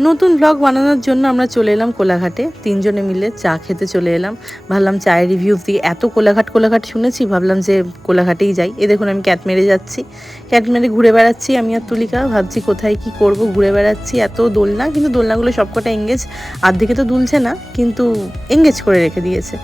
নতুন ব্লগ বানানোর জন্য আমরা চলে এলাম কোলাঘাটে। তিনজনে মিলে চা খেতে চলে এলাম। ভাবলাম চায়ের রিভিউ দিয়ে এত কোলাঘাট কোলাঘাট শুনেছি, ভাবলাম যে কোলাঘাটেই যাই। এ দেখুন, আমি ক্যাট মেরে যাচ্ছি। ক্যাট মেরে ঘুরে বেড়াচ্ছি আমি আর তুলিকা। ভাবছি কোথায় কি করব, ঘুরে বেড়াচ্ছি। এত দোলনা, কিন্তু দোলনাগুলো সবকটা এঙ্গেজ আর্ধেকে তো দুলছে না, কিন্তু এঙ্গেজ করে রেখে দিয়েছে।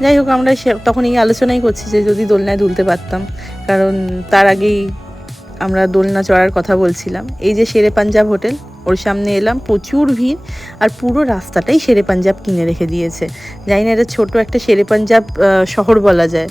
যাই হোক, আমরা সে- তখন এই আলোচনাই করছি যে যদি দোলনায় দুলতে পারতাম। কারণ তার আগেই আমরা দোলনা চড়ার কথা বলছিলাম। এই যে শেরে পাঞ্জাব হোটেল ওর সামনে এলাম, প্রচুর ভিড় আর পুরো রাস্তাটাই শেরে পাঞ্জাব কিনে রেখে দিয়েছে। জানি না, এটা ছোট একটা শেরে পাঞ্জাব শহর বলা যায়।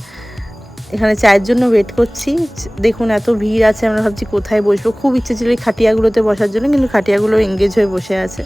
এখানে চায়ের জন্য ওয়েট করছি। দেখুন, এত ভিড় আছে, আমরা ভাবছি কোথায় বসবো। খুব ইচ্ছে ছিল এই খাটিয়াগুলোতে বসার জন্য, কিন্তু খাটিয়াগুলো এঙ্গেজ হয়ে বসে আছে।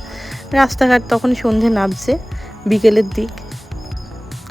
রাস্তাঘাট তখন সন্ধে নামছে, বিকেলের দিক।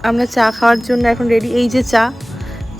আমরা চা খাওয়ার জন্য এখন রেডি এই যে চা,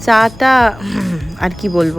চাটা, আর কি বলব?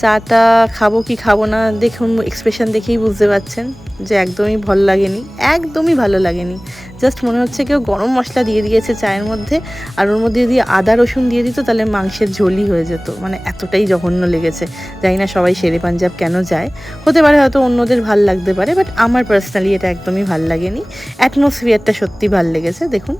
চাটা খাব কি খাব না দেখুন এক্সপ্রেশন দেখেই বুঝতে পারছেন যে একদমই ভালো লাগেনি, একদমই ভালো লাগেনি। জাস্ট মনে হচ্ছে কেউ গরম মশলা দিয়ে দিয়েছে চায়ের মধ্যে, আর ওর মধ্যে যদি আদা রসুন দিয়ে দিত তাহলে মাংসের ঝোলই হয়ে যেত মানে এতটাই জঘন্য লেগেছে। জানি না সবাই শেরে পাঞ্জাব কেন যায়, হতে পারে হয়তো অন্যদের ভালো লাগতে পারে বাট আমার পার্সোনালি এটা একদমই ভালো লাগেনি। অ্যাটমসফিয়ারটা সত্যি ভালো লেগেছে, দেখুন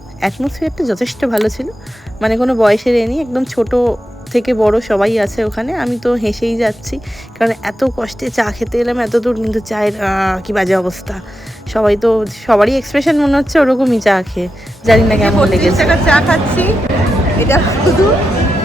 অ্যাটমসফিয়ারটা যথেষ্ট ভালো ছিল মানে কোনো বয়সের এ নেই, একদম ছোট থেকে বড় সবাই আছে ওখানে আমি তো হেসেই যাচ্ছি। কারণ এত কষ্টে চা খেতে এলাম এত দূর কিন্তু চায়ের কি বাজে অবস্থা। সবাই তো সবারই এক্সপ্রেশন মনে হচ্ছে ওরকমই চা খেয়ে। জানি না কেমন লেগেছে। চা খাচ্ছি। এটা শুধু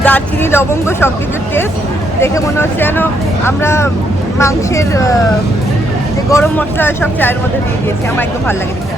দারচিনি লবঙ্গ সব কিছুর টেস্ট দেখে মনে হচ্ছে যেন আমরা মাংসের যে গরম মশলা সব চায়ের মধ্যে দিয়ে দিয়েছি। আমার একদম ভালো লাগে এটা।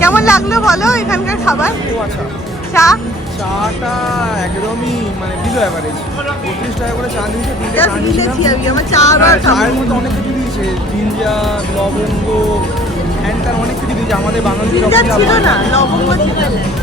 কেমন লাগল বলো এখানকার খাবার? চা? চাটা একদমই মানে বিলো অ্যাভারেজ পঁয়ত্রিশ টাকা করে চা দিয়েছে তিনটে চা আমি আমার চা হ্যাঁ, চায়ের মধ্যে অনেক কিছু দিয়েছে জিঞ্জার লবঙ্গ হ্যান ত্যান অনেক কিছু দিয়েছে আমাদের বাঙালি জিঞ্জার ছিল না লবঙ্গ ছিল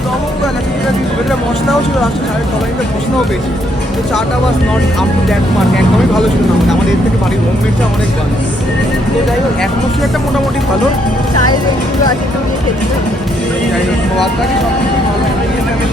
লবঙ্গ না মশলাও ছিল লাস্টে চায়ের কলাইতে মশলাও পেয়েছি তো চাটা but not up to that mark একদমই ভালো ছিল না আমাদের আমাদের এর থেকে বাড়ির হোমমেড চা অনেক ভালো। তো যাই হোক অ্যাটমসফিয়ারটা মোটামুটি ভালো। চায়ের খেতে যাই হোক বাদবাকি সব কিছু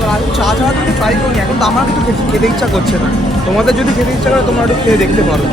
চা ছাড়া তো ট্রাই করি এখন তো আমার একটু খেতে- ইচ্ছা করছে না। তোমাদের যদি খেতে ইচ্ছা করে, তোমরা একটু খেয়ে দেখতে পারো।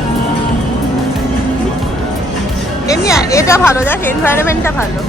এমনি এটা ভালো, দেখ এনভায়রনমেন্টটা ভালো।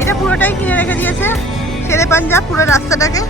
এটা পুরোটাই কিনে রেখে দিয়েছে ছেড়ে পাঞ্জাব পুরো রাস্তাটাকে।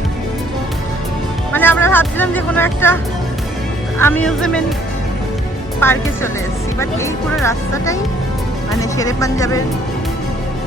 মানে আমরা ভাবছিলাম যে কোনো একটা আমিউজমেন্ট পার্কে চলে এসেছি বাট এই পুরো রাস্তাটাই মানে শেরে পাঞ্জাবের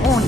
ওন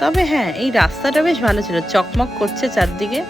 তবে হ্যাঁ এই রাস্তাটা বেশ ভালো ছিল। চকমক করছে চারদিকে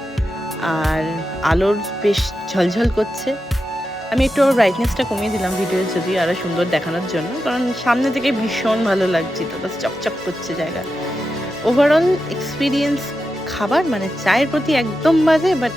আর আলোর বেশ ঝলঝল করছে। আমি একটু ওর ব্রাইটনেসটা কমিয়ে দিলাম ভিডিও যদি আরও সুন্দর দেখানোর জন্য, কারণ সামনে থেকে ভীষণ ভালো লাগছিল বাস চকচক করছে জায়গা। ওভারঅল এক্সপিরিয়েন্স খাবার মানে চায়ের প্রতি একদম বাজে বাট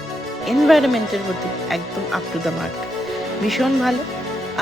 এনভায়রনমেন্টের প্রতি একদম আপ টু দ্য মার্ক ভীষণ ভালো।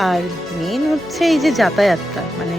আর মেন হচ্ছে এই যে যাতায়াতটা মানে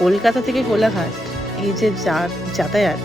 কলকাতা থেকে কোলাঘাট এই যে যাতায়াত,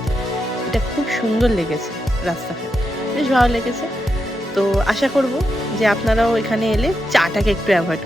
এটা খুব সুন্দর লেগেছে রাস্তাঘাট। বেশ ভালো লেগেছে। তো আশা করব যে আপনারাও এখানে এলে চাটাকে একটু অ্যাভয়েড